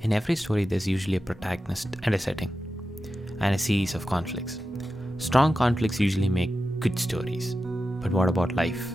In every story, there's usually a protagonist and a setting, and a series of conflicts. Strong conflicts usually make good stories. But what about life?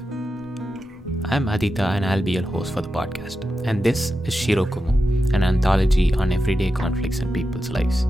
I'm Aditya, and I'll be your host for the podcast. And this is Shirokumo, an anthology on everyday conflicts in people's lives.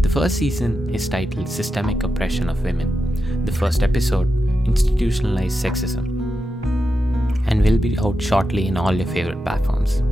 The first season is titled Systemic Oppression of Women. The first episode, Institutionalized Sexism, and will be out shortly in all your favorite platforms.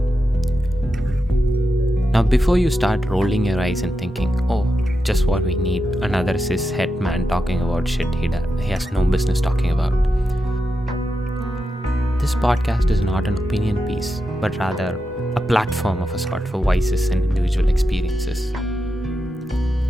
Now, before you start rolling your eyes and thinking, oh, just what we need another cis het man talking about shit he, does, he has no business talking about. This podcast is not an opinion piece, but rather a platform of a sort for voices and individual experiences.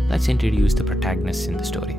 Let's introduce the protagonists in the story.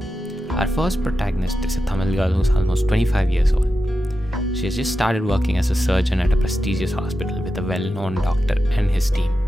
Our first protagonist is a Tamil girl who's almost 25 years old. She has just started working as a surgeon at a prestigious hospital with a well known doctor and his team.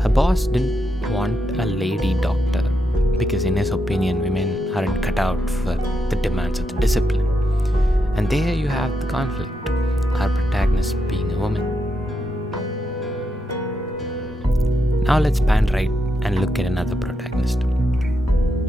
Her boss didn't want a lady doctor because, in his opinion, women aren't cut out for the demands of the discipline. And there you have the conflict, our protagonist being a woman. Now let's pan right and look at another protagonist.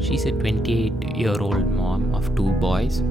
She's a 28 year old mom of two boys.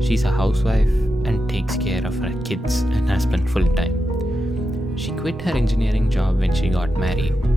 She's a housewife and takes care of her kids and husband full time. She quit her engineering job when she got married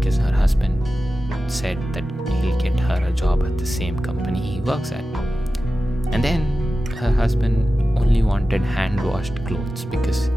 because her husband said that he'll get her a job at the same company he works at. And then her husband only wanted hand washed clothes because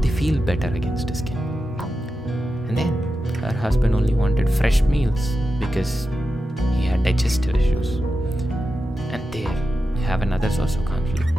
they feel better against his skin. And then her husband only wanted fresh meals because he had digestive issues. And there you have another source of conflict.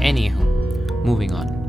Anywho, moving on.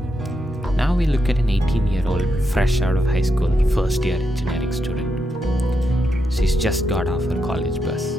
Now we look at an 18 year old, fresh out of high school, first year engineering student. She's just got off her college bus.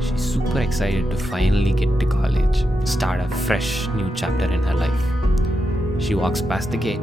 She's super excited to finally get to college, start a fresh new chapter in her life. She walks past the gate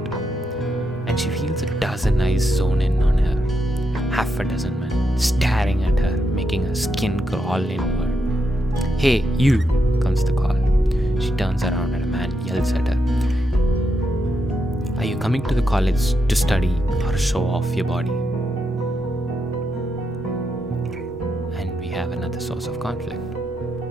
and she feels a dozen eyes zone in on her. Half a dozen men staring at her, making her skin crawl inward. Hey, you! comes the call. She turns around and a man yells at her. Are you coming to the college to study or show off your body? And we have another source of conflict.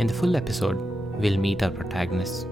In the full episode, we'll meet our protagonists,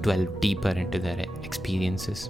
delve deeper into their experiences,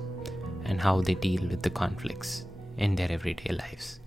and how they deal with the conflicts in their everyday lives.